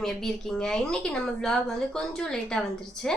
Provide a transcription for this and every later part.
எல்லாரும் எப்படி இருக்கீங்க? இன்றைக்கி நம்ம வ்ளாக் வந்து கொஞ்சம் லேட்டாக வந்துருச்சு.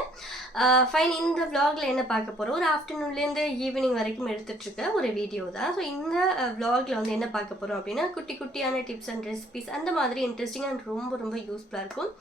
ஃபைன் இந்த வ்ளாகில் என்ன பார்க்க போகிறோம் ஒரு ஆஃப்டர்நூன்லேருந்து ஈவினிங் வரைக்கும் எடுத்துகிட்ருக்க ஒரு வீடியோ தான். ஸோ இந்த வ்ளாகில் வந்து என்ன பார்க்க போகிறோம் அப்படின்னா குட்டி குட்டியான டிப்ஸ் அண்ட் ரெசிபிஸ் அந்த மாதிரி இன்ட்ரெஸ்டிங் அண்ட் ரொம்ப ரொம்ப யூஸ்ஃபுல்லாக இருக்கும்.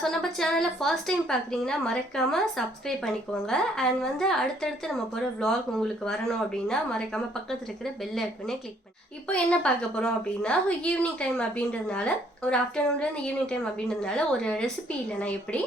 ஸோ நம்ம சேனலில் ஃபர்ஸ்ட் டைம் பார்க்குறீங்கன்னா மறக்காமல் சப்ஸ்கிரைப் பண்ணிக்கோங்க. அண்ட் வந்து அடுத்தடுத்து நம்ம போகிற வ்ளாக் உங்களுக்கு வரணும் அப்படின்னா மறக்காமல் பக்கத்தில் இருக்கிற பெல் ஐக்கனே கிளிக் பண்ணி இப்போ என்ன பார்க்க போகிறோம் அப்படின்னா ஈவினிங் டைம் அப்படின்றதுனால ஒரு ஆஃப்டர்நூன்லேருந்து ஈவினிங் டைம் அப்படின்றதுனால ஒரு ரெசிபி இல்லைனா எப்படி?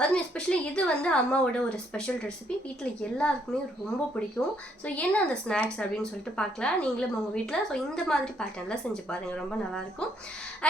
அதுவும் எஸ்பெஷலி இது வந்து அம்மாவோட ஒரு ஸ்பெஷல் ரெசிபி வீட்டில் எல்லாருக்குமே ரொம்ப பிடிக்கும். ஸோ என்ன அந்த ஸ்நாக்ஸ் அப்படின்னு சொல்லிட்டு பார்க்கலாம். நீங்களும் உங்கள் வீட்டில் ஸோ இந்த மாதிரி பேட்டர்னில் செஞ்சு பாருங்கள் ரொம்ப நல்லாயிருக்கும்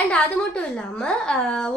அண்ட் அது மட்டும் இல்லாமல்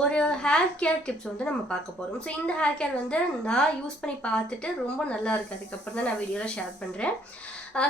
ஒரு ஹேர் கேர் டிப்ஸ் வந்து நம்ம பார்க்க போகிறோம் ஸோ இந்த ஹேர் கேர் வந்து நான் யூஸ் பண்ணி பார்த்துட்டு ரொம்ப நல்லா இருக்குது அதுக்கப்புறம் தான் நான் வீடியோவில் ஷேர் பண்ணுறேன்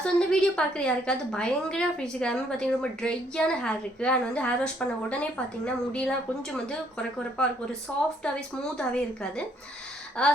ஸோ இந்த வீடியோ பார்க்குற யாருக்காவது பயங்கர ஃபிசிக்காமல் பார்த்தீங்கன்னா ரொம்ப ட்ரையான ஹேர் இருக்குது அண்ட் வந்து ஹேர் வாஷ் பண்ண உடனே பார்த்தீங்கன்னா முடியெல்லாம் கொஞ்சம் வந்து குறை குறைப்பாக இருக்கும். ஒரு சாஃப்டாகவே ஸ்மூத்தாகவே இருக்காது.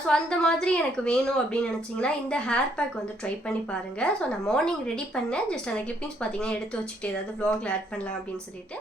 ஸோ அந்த மாதிரி எனக்கு வேணும் அப்படின்னு நினச்சிங்கன்னா இந்த ஹேர் பேக் வந்து ட்ரை பண்ணி பாருங்கள் ஸோ நான் மார்னிங் ரெடி பண்ணேன். ஜஸ்ட் அந்த கிளிப்பிங்ஸ் பார்த்தீங்கன்னா எடுத்து வச்சுட்டு ஏதாவது வ்ளாகில் ஆட் பண்ணலாம் அப்படின்னு சொல்லிட்டு.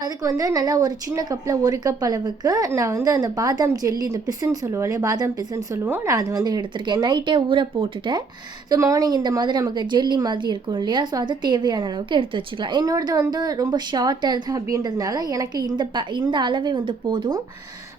அதுக்கு வந்து நல்லா ஒரு சின்ன கப்பில் ஒரு கப் அளவுக்கு நான் வந்து அந்த பாதாம் ஜெல்லி இந்த பிசுன்னு சொல்லுவோம் இல்லையா பாதாம் பிசுன்னு சொல்லுவோம். நான் அது வந்து எடுத்திருக்கேன். நைட்டே ஊற போட்டுட்டேன். ஸோ மார்னிங் இந்த மாதிரி நமக்கு ஜெல்லி மாதிரி இருக்கும் இல்லையா ஸோ அது தேவையான அளவுக்கு எடுத்து வச்சுக்கலாம். என்னோடது வந்து ரொம்ப ஷார்ட்டாக இருக்குது அப்படின்றதுனால எனக்கு இந்த ப இந்த அளவே வந்து போதும்.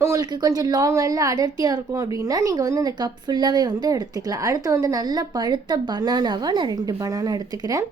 உங்களுக்கு கொஞ்சம் லாங்கில் அடர்த்தியாக இருக்கும் அப்படின்னா நீங்கள் வந்து அந்த கப் ஃபுல்லாகவே வந்து எடுத்துக்கலாம். அடுத்து வந்து நல்ல பழுத்த பனானாவாக நான் ரெண்டு பனானா எடுத்துக்கிறேன்.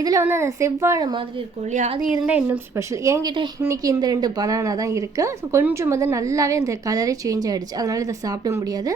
இதில் வந்து அந்த செவ்வாழை மாதிரி இருக்கும் இல்லையா அது இருந்தால் இன்னும் ஸ்பெஷல் என்கிட்ட இன்றைக்கி இந்த ரெண்டு பனானா தான் இருக்குது ஸோ கொஞ்சம் வந்து நல்லாவே அந்த கலரே சேஞ்ச் ஆகிடுச்சு அதனால் இதை சாப்பிட முடியாது.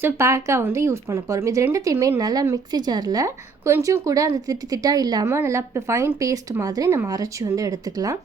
ஸோ பேக்காக வந்து யூஸ் பண்ண போகிறோம் இது ரெண்டுத்தையுமே நல்லா மிக்ஸி ஜாரில் கொஞ்சம் கூட அந்த திட்டு திட்டாக இல்லாமல் நல்லா ஃபைன் பேஸ்ட் மாதிரி நம்ம அரைச்சி வந்து எடுத்துக்கலாம்.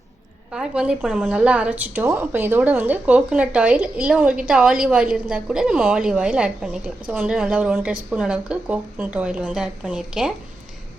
பேக் வந்து இப்போ நம்ம நல்லா அரைச்சிட்டோம். இப்போ இதோட வந்து கோகோனட் ஆயில் இல்லை உங்கள்கிட்ட ஆலிவ் ஆயில் இருந்தால் கூட நம்ம ஆலிவ் ஆயில் ஆட் பண்ணிக்கலாம். ஸோ வந்து நல்லா ஒரு ஒன்றரை ஸ்பூன் அளவுக்கு கோகோனட் ஆயில் வந்து ஆட் பண்ணியிருக்கேன்.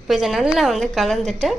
இப்போ இதை நல்லா வந்து கலந்துட்டு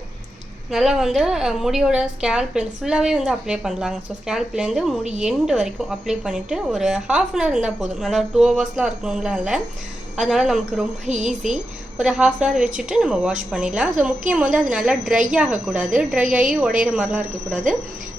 நல்லா வந்து முடியோட ஸ்கேல்ப்லேருந்து ஃபுல்லாகவே வந்து அப்ளை பண்ணலாங்க. ஸோ ஸ்கேல்ப்லேருந்து முடி எண்டு வரைக்கும் அப்ளை பண்ணிவிட்டு ஒரு ஹாஃப் அன் ஹவர் இருந்தால் போதும். நல்லா டூ ஹவர்ஸ்லாம் இருக்கணும்லாம் இல்லை. அதனால் நமக்கு ரொம்ப ஈஸி ஒரு ஹாஃப் அன் ஹவர் வச்சுட்டு நம்ம வாஷ் பண்ணிடலாம். ஸோ முக்கியம் வந்து அது நல்லா ட்ரை ஆகக்கூடாது. ட்ரை ஆகி உடையிற மாதிரிலாம் இருக்கக்கூடாது.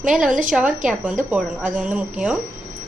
மேலே வந்து ஷவர் கேப் வந்து போடணும். அது வந்து முக்கியம்.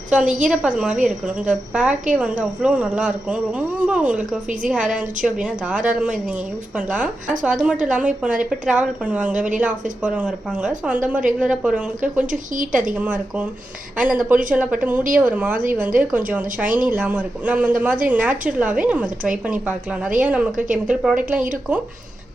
ஸோ அந்த ஈரப்பதமாகவே இருக்கணும். இந்த பேக்கே வந்து அவ்வளோ நல்லாயிருக்கும் ரொம்ப உங்களுக்கு ஃபிஸி ஹேராக இருந்துச்சு அப்படின்னா தாராளமாக இது நீங்கள் யூஸ் பண்ணலாம். ஸோ அது மட்டும் இல்லாமல் இப்போ நிறைய பேர் ட்ராவல் பண்ணுவாங்க. வெளியில் ஆஃபீஸ் போகிறவங்க இருப்பாங்க. ஸோ அந்த மாதிரி ரெகுலராக போகிறவங்களுக்கு கொஞ்சம் ஹீட் அதிகமாக இருக்கும். அண்ட் அந்த பொல்யூஷன்லாம் பட்டு முடிய ஒரு மாதிரி வந்து கொஞ்சம் அந்த ஷைனி இல்லாமல் இருக்கும். நம்ம இந்த மாதிரி நேச்சுரலாகவே நம்ம அதை ட்ரை பண்ணி பார்க்கலாம். நிறைய நமக்கு கெமிக்கல் ப்ராடக்ட்லாம் இருக்கும்.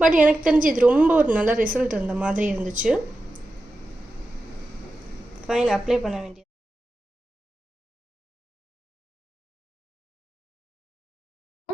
பட் எனக்கு தெரிஞ்சு இது ரொம்ப ஒரு நல்ல ரிசல்ட் இருந்த மாதிரி இருந்துச்சு. ஃபைன் அப்ளை பண்ண வேண்டியது.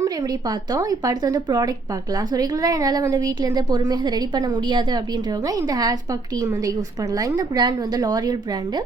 ஹோம் ரெமெடி பார்த்தோம் இப்போ அடுத்து வந்து ப்ராடக்ட் பார்க்கலாம். ஸோ ரெகுலராக என்னால் வந்து வீட்டிலேருந்து பொறுமையாக ரெடி பண்ண முடியாது அப்படின்றவங்க இந்த ஹேர் ஸ்பா க்ரீம் வந்து யூஸ் பண்ணலாம். இந்த பிராண்ட் வந்து லாரியல் பிராண்டு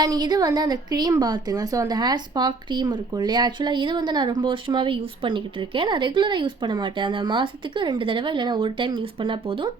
அண்ட் இது வந்து அந்த க்ரீம் பார்த்துங்க ஸோ அந்த ஹேர் ஸ்பா க்ரீம் இருக்கும் இல்லையா? ஆக்சுவலாக இது வந்து நான் ரொம்ப வருஷமாகவே யூஸ் பண்ணிக்கிட்டு இருக்கேன். நான் ரெகுலராக யூஸ் பண்ண மாட்டேன். அந்த மாதத்துக்கு ரெண்டு தடவை இல்லைனா ஒரு டைம் யூஸ் பண்ணால் போதும்.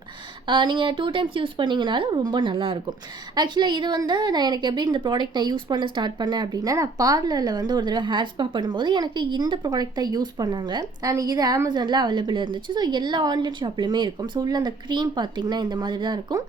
நீங்கள் டூ டைம்ஸ் யூஸ் பண்ணிங்கனாலும் ரொம்ப நல்லாயிருக்கும் ஆக்சுவலாக இது வந்து நான் எனக்கு எப்படி இந்த ப்ராடக்ட் நான் யூஸ் பண்ண ஸ்டார்ட் பண்ணேன் அப்படின்னா நான் பார்லரில் வந்து ஒரு தடவை ஹேர் ஸ்பா பண்ணும்போது எனக்கு இந்த ப்ராடக்ட் தான் யூஸ் பண்ணாங்க. அண்ட் இது அமேசானில் அவைலபிள் இருந்துச்சு. ஸோ எல்லா ஆன்லைன் ஷாப்லையுமே இருக்கும். ஸோ உள்ள அந்த க்ரீம் பார்த்தீங்கன்னா இந்த மாதிரி தான் இருக்கும்.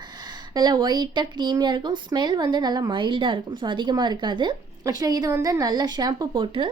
நல்லா ஒயிட்டாக க்ரீமியாக இருக்கும். ஸ்மெல் வந்து நல்லா மைல்டாக இருக்கும். ஸோ அதிகமாக இருக்காது. ஆக்சுவலாக இது வந்து நல்லா ஷாம்பு போட்டு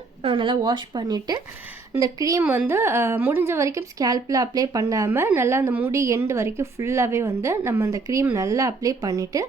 நல்லா வாஷ் பண்ணிவிட்டு இந்த க்ரீம் வந்து முடிஞ்ச வரைக்கும் ஸ்கேல்பில் அப்ளை பண்ணாமல் நல்லா அந்த முடி எண்டு வரைக்கும் ஃபுல்லாகவே வந்து நம்ம அந்த க்ரீம் நல்லா அப்ளை பண்ணிவிட்டு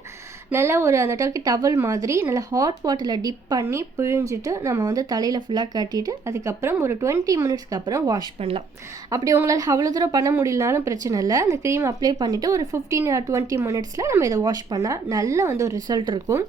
நல்லா ஒரு அந்த டக்கு டவல் மாதிரி நல்லா ஹாட் வாட்டரில் டிப் பண்ணி பிழிஞ்சிட்டு நம்ம வந்து தலையில் ஃபுல்லாக கட்டிட்டு அதுக்கப்புறம் ஒரு டுவெண்ட்டி மினிட்ஸ்க்கு அப்புறம் வாஷ் பண்ணலாம். அப்படி உங்களால் அவ்வளோ தூரம் பண்ண முடியலனாலும் பிரச்சனை இல்லை. அந்த க்ரீம் அப்ளை பண்ணிவிட்டு ஒரு ஃபிஃப்டீன் டுவெண்ட்டி மினிட்ஸில் நம்ம இதை வாஷ் பண்ணால் நல்ல வந்து ஒரு ரிசல்ட் இருக்கும்.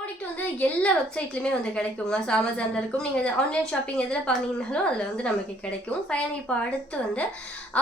ப்ராடக்ட் வந்து எல்லா வெப்சைட்லையுமே வந்து கிடைக்குங்க. ஸோ அமேசானில் இருக்கும். நீங்கள் ஆன்லைன் ஷாப்பிங் எதில் பண்ணிங்கனாலும் அதில் வந்து நமக்கு கிடைக்கும். ஃபைன் இப்போ அடுத்து வந்து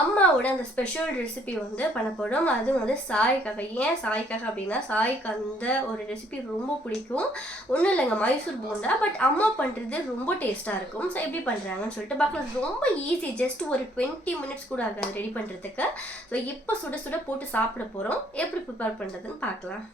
அம்மாவோட அந்த ஸ்பெஷல் ரெசிபி வந்து பண்ண போகிறோம் அதுவும் வந்து சாய்க்காக ஏன் சாய்க்காக அப்படின்னா சாய்க்கு அந்த ஒரு ரெசிபி ரொம்ப பிடிக்கும். ஒன்றும் இல்லைங்க மைசூர் போண்டா. பட் அம்மா பண்ணுறது ரொம்ப டேஸ்ட்டாக இருக்கும். ஸோ எப்படி பண்ணுறாங்கன்னு சொல்லிட்டு பார்க்கலாம். ரொம்ப ஈஸி ஜஸ்ட் ஒரு டுவெண்ட்டி மினிட்ஸ் கூட ஆகாது ரெடி பண்ணுறதுக்கு ஸோ இப்போ சுட சுட போட்டு சாப்பிட போகிறோம் எப்படி ப்ரிப்பேர் பண்ணுறதுன்னு பார்க்கலாம்.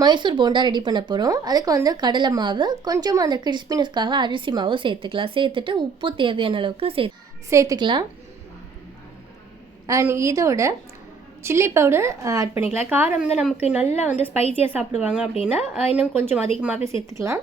மைசூர் போண்டா ரெடி பண்ண போகிறோம் அதுக்கு வந்து கடலை மாவு கொஞ்சம் அந்த கிறிஸ்பினஸ்க்காக அரிசி மாவு சேர்த்துக்கலாம். சேர்த்துட்டு உப்பு தேவையான அளவுக்கு சே சேர்த்துக்கலாம். அண்ட் இதோட சில்லி பவுடர் ஆட் பண்ணிக்கலாம். காரம் வந்து நமக்கு நல்லா வந்து ஸ்பைசியாக சாப்பிடுவாங்க அப்படின்னா இன்னும் கொஞ்சம் அதிகமாகவே சேர்த்துக்கலாம்.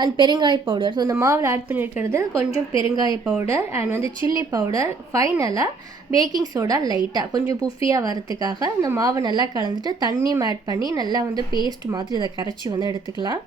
அண்ட் பெருங்காய பவுடர் ஸோ இந்த மாவில் ஆட் பண்ணியிருக்கிறது கொஞ்சம் பெருங்காய பவுடர் அண்ட் வந்து சில்லி பவுடர் ஃபைனலாக பேக்கிங் சோடா லைட்டாக கொஞ்சம் புஃபியாக வரத்துக்காக இந்த மாவை நல்லா கலந்துட்டு தண்ணியும் ஆட் பண்ணி நல்லா வந்து பேஸ்ட் மாதிரி இதை கரைச்சி வந்து எடுத்துக்கலாம்.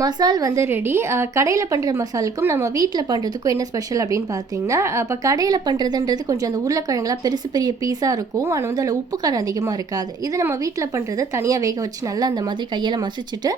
மசால் வந்து ரெடி கடையில் பண்ணுற மசாலுக்கும் நம்ம வீட்டில் பண்ணுறதுக்கும் என்ன ஸ்பெஷல் அப்படின்னு பார்த்தீங்கன்னா இப்போ கடையில் பண்ணுறதுன்றது கொஞ்சம் அந்த உருளைக்கிழங்குலாம் பெருசு பெரிய பீஸாக இருக்கும். ஆனால் வந்து அதில் உப்பு காரம் அதிகமாக இருக்காது. இது நம்ம வீட்டில் பண்ணுறது தனியாக வேக வச்சு நல்லா அந்த மாதிரி கையில் மசிச்சுட்டு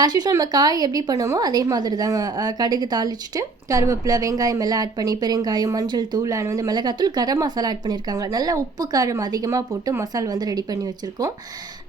ஆஸ் நம்ம காய் எப்படி பண்ணுமோ அதே மாதிரி தாங்க. கடுகு தாளிச்சிட்டு கருவேப்பிலை வெங்காயம் எல்லாம் ஆட் பண்ணி பெருங்காயம் மஞ்சள் தூள் அண்ட் வந்து மிளகாத்தூள் கரம் மசாலா ஆட் பண்ணியிருக்காங்க நல்லா உப்பு காரம் அதிகமாக போட்டு மசால் வந்து ரெடி பண்ணி வச்சுருக்கோம்.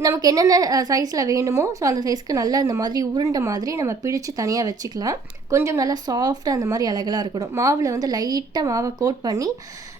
நமக்கு என்னென்ன சைஸில் வேணுமோ ஸோ அந்த சைஸ்க்கு நல்லா இந்த மாதிரி உருண்டை மாதிரி நம்ம பிடிச்சு தனியாக வச்சுக்கலாம். கொஞ்சம் நல்லா சாஃப்டாக அந்த மாதிரி அழகலாக இருக்கணும். மாவில் வந்து லைட்டாக மாவை கோட் பண்ணி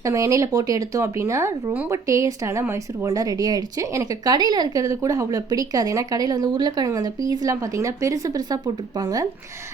நம்ம எண்ணெயில் போட்டு எடுத்தோம் அப்படின்னா ரொம்ப டேஸ்டான மைசூர் போண்டா ரெடி ஆகிடுச்சு எனக்கு கடையில் இருக்கிறது கூட அவ்வளோ பிடிக்காது. ஏன்னா கடையில் வந்து உருளைக்கிழங்கு அந்த பீஸ்லாம் பார்த்தீங்கன்னா பெருசு பெருசாக போட்டிருப்பாங்க.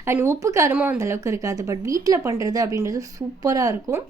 அண்ட் உப்பு காரமும் அந்த அளவுக்கு இருக்காது. பட் வீட்டில் பண்ணுறது அப்படின்றது சூப்பராக இருக்கும்.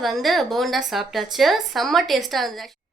வந்து போண்டா சாப்பிட்டாச்சு. செம்ம டேஸ்ட்டாக இருந்துச்சு.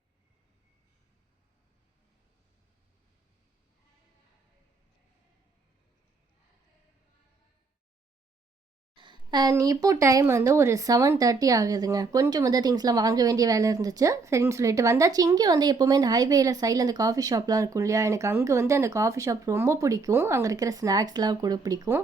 அண்ட் இப்போது டைம் வந்து ஒரு செவன் தேர்ட்டி ஆகுதுங்க. கொஞ்சம் வந்து திங்ஸ்லாம் வாங்க வேண்டிய வேலை இருந்துச்சு. சரின்னு சொல்லிட்டு வந்தாச்சு. இங்கே வந்து எப்போவுமே இந்த ஹைவேயில் சைடில் அந்த காஃபி ஷாப்லாம் இருக்கும் இல்லையா? எனக்கு அங்கே வந்து அந்த காஃபி ஷாப் ரொம்ப பிடிக்கும். அங்கே இருக்கிற ஸ்நாக்ஸ்லாம் கூட பிடிக்கும்.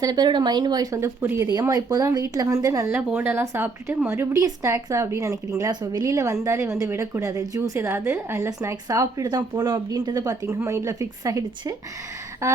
சில பேரோட மைண்ட் வாய்ஸ் வந்து புரியுது. ஏமா இப்போ தான் வீட்டில் வந்து நல்லா போண்டெல்லாம் சாப்பிட்டுட்டு மறுபடியும் ஸ்நாக்ஸா அப்படின்னு நினைக்கிறீங்களா? ஸோ வெளியில் வந்தாலே வந்து விடக்கூடாது. ஜூஸ் ஏதாவது நல்ல ஸ்நாக்ஸ் சாப்பிட்டுட்டு தான் போகணும் அப்படின்றது பார்த்தீங்கன்னா மைண்டில் ஃபிக்ஸ் ஆகிடுச்சு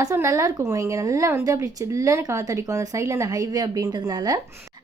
ஸோ நல்லா இருக்குங்க. இங்கே நல்லா வந்து அப்படி சில்லுன்னு காத்தடிக்கும். அந்த சைடில் அந்த ஹைவே அப்படின்றதுனால.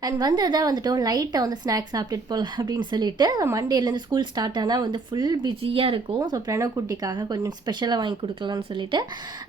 அண்ட் வந்து தான் வந்துட்டோம் லைட்டாக வந்து ஸ்நாக்ஸ் சாப்பிட்டுட்டு போகலாம் அப்படின்னு சொல்லிட்டு மண்டேலேருந்து ஸ்கூல் ஸ்டார்ட் ஆனால் வந்து ஃபுல் பிஸியாக இருக்கும். ஸோ பிரணவ் குட்டிக்காக கொஞ்சம் ஸ்பெஷலாக வாங்கி கொடுக்கலாம்னு சொல்லிட்டு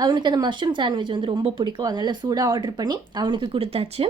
அவனுக்கு அந்த மஷ்ரூம் சாண்ட்விச் வந்து ரொம்ப பிடிக்கும். அதனால் சூடாக ஆர்டர் பண்ணி அவனுக்கு கொடுத்தாச்சு.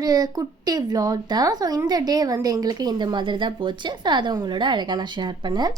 ஒரு குட்டி விலாக் தான். ஸோ இந்த டே வந்து எங்களுக்கு இந்த மாதிரி தான் போச்சு. ஸோ அதை உங்களோட அழகாக நான் ஷேர் பண்ணேன்.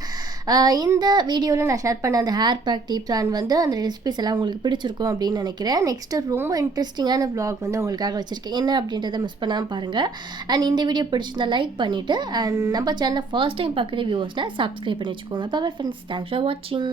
இந்த வீடியோவில் நான் ஷேர் பண்ண அந்த ஹேர் பேக் டிப்ஸ் அண்ட் வந்து அந்த ரெசிபிஸ் எல்லாம் உங்களுக்கு பிடிச்சிருக்கும் அப்படின்னு நினைக்கிறேன். நெக்ஸ்ட்டு ரொம்ப இன்ட்ரெஸ்டிங்கான விலாக் வந்து உங்களுக்காக வச்சுருக்கேன். என்ன அப்படின்றத மிஸ் பண்ணாமல் பாருங்கள் அண்ட் இந்த வீடியோ பிடிச்சிருந்தா லைக் பண்ணிவிட்டு அண்ட் நம்ம சேனலை ஃபர்ஸ்ட் டைம் பார்க்குற வியூவர்ஸ்னால் சப்ஸ்கிரைப் பண்ணி வச்சுக்கோங்க. பாய் ஃப்ரெண்ட்ஸ் தேங்க்ஸ் ஃபார் வாட்சிங்